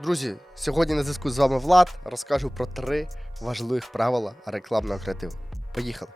Друзі, сьогодні на зв'язку з вами Влад. Розкажу про три важливих правила рекламного креативу. Поїхали.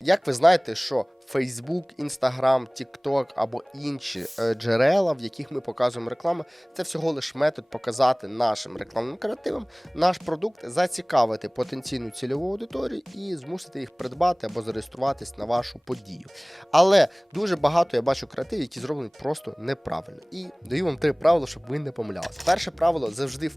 Як ви знаєте, що Facebook, Instagram, TikTok або інші е, джерела, в яких ми показуємо рекламу, це всього лиш метод показати нашим рекламним креативам наш продукт, зацікавити потенційну цільову аудиторію і змусити їх придбати або зареєструватись на вашу подію. Але дуже багато я бачу креативів, які зроблені просто неправильно. І даю вам три правила, щоб ви не помилялися. Перше правило завжди в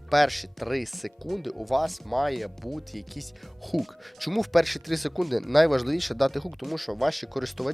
перші три секунди у вас має бути якийсь хук. Чому в перші три секунди найважливіше дати хук? Тому що ваші користувачі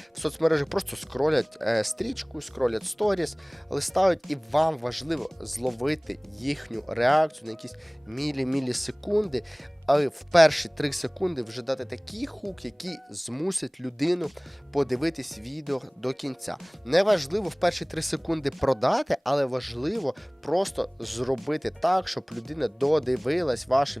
в соцмережі просто скролять е, стрічку, скролять сторіс, листають, і вам важливо зловити їхню реакцію на якісь мілі-мілі-секунди. Але в перші 3 секунди вже дати такий хук, який змусить людину подивитись відео до кінця. Неважливо в перші 3 секунди продати, але важливо просто зробити так, щоб людина додивилась ваше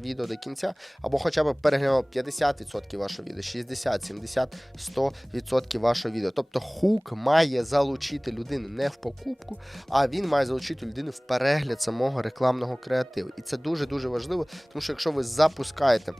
відео до кінця, або хоча б переглянула 50% вашого відео, 60, 70, 100% вашого відео. Тобто хук має залучити людину не в покупку, а він має залучити людину в перегляд самого рекламного креативу. І це дуже дуже важливо, тому що якщо ви запускаєте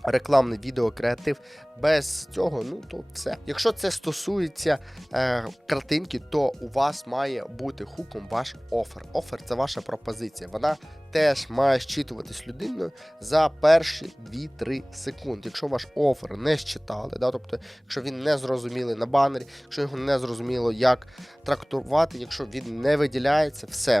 рекламний відеокреатив без цього, ну то все. Якщо це стосується е, картинки, то у вас має бути хуком ваш офер. Офер це ваша пропозиція. Вона теж має щитуватись людиною за перші 2-3 секунди. Якщо ваш офер не щитали, да, тобто, якщо він не зрозумілий на банері, якщо його не зрозуміло, як трактувати, якщо він не виділяється, все,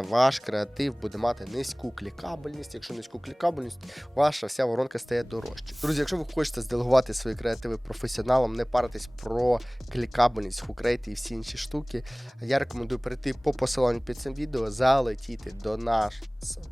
ваш креатив буде мати низьку клікабельність. Якщо низьку клікабельність, ваша вся воронка стає дорожче. Друзі, якщо ви хочете зделегувати свої креативи професіоналам, не паритись про клікабельність, хукрейти і всі інші штуки, я рекомендую перейти по посиланню під цим відео, залетіти до нас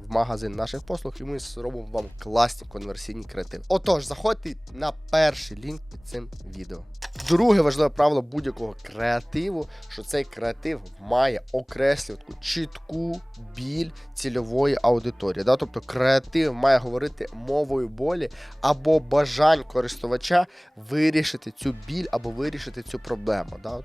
в магазин наших послуг, і ми зробимо вам класні конверсійні креативи. Отож, заходьте на перший лінк під цим відео. Друге важливе правило будь-якого креативу, що цей креатив має окреслювати чітку біль цільової аудиторії. Да? Тобто креатив має говорити мовою болі або бажань користувача вирішити цю біль або вирішити цю проблему. Да?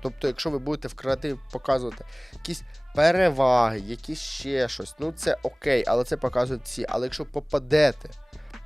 Тобто, якщо ви будете в креативі показувати якісь переваги, якісь ще щось, ну це окей, але це показують всі. Але якщо попадете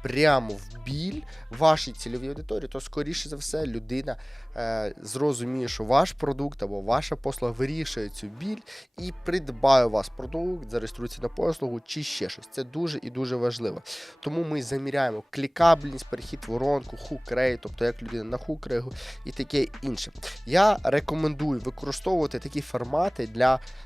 прямо в біль вашій цільовій аудиторії, то скоріше за все людина е, зрозуміє, що ваш продукт або ваша послуга вирішує цю біль і придбає у вас продукт, зареєструється на послугу чи ще щось. Це дуже і дуже важливо. Тому ми заміряємо клікабельність, перехід воронку, хук-рейт, тобто як людина на хук-рейгу і таке інше. Я рекомендую використовувати такі формати для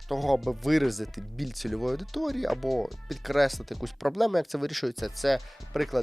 того, аби виразити біль цільової аудиторії або підкреслити якусь проблему, як це вирішується. Це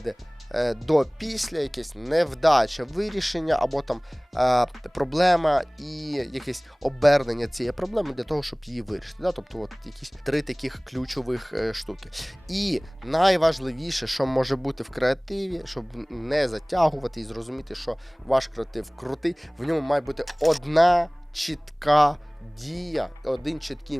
приклади е, до після, якась невдача вирішення, або там е, проблема і якесь обернення цієї проблеми для того, щоб її вирішити. Да? Тобто, от якісь три таких ключових е, штуки. І найважливіше, що може бути в креативі, щоб не затягувати і зрозуміти, що ваш креатив крутий, в ньому має бути одна чітка дія, один чіткий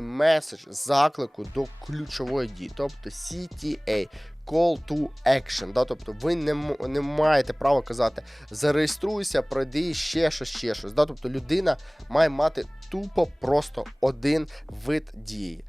меседж заклику до ключової дії, тобто CTA. Call to action, да? тобто ви не, не маєте права казати зареєструйся, пройди ще щось, ще щось. Да? Тобто людина має мати тупо просто один вид дії.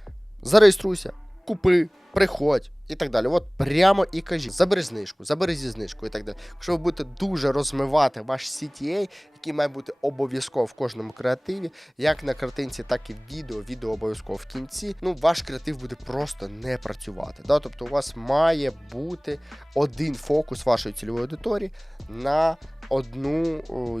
Зареєструйся, купи, приходь і так далі. От прямо і кажіть, забери знижку, забери зі знижкою і так далі. Якщо ви будете дуже розмивати ваш CTA, який має бути обов'язково в кожному креативі, як на картинці, так і в відео, відео обов'язково в кінці, ну ваш креатив буде просто не працювати. Да? Тобто у вас має бути один фокус вашої цільової аудиторії на одну о,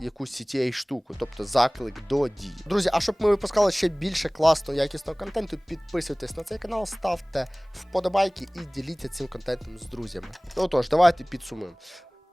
якусь CTA штуку, тобто заклик до дії. Друзі, а щоб ми випускали ще більше класного якісного контенту, підписуйтесь на цей канал, ставте вподобайки і діліться цим контентом з друзями. Ну тож, давайте підсумуємо.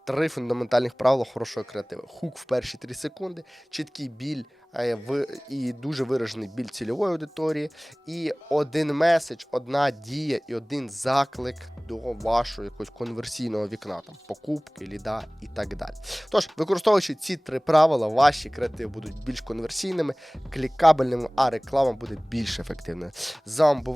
Три фундаментальних правила хорошого креативу. Хук в перші 3 секунди, чіткий біль е, в, і дуже виражений біль цільової аудиторії, і один меседж, одна дія і один заклик до вашого якогось конверсійного вікна, там покупки, ліда і так далі. Тож, використовуючи ці три правила, ваші креативи будуть більш конверсійними, клікабельними, а реклама буде більш ефективною. З вами був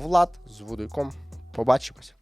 Влад з Вудойком. Побачимось.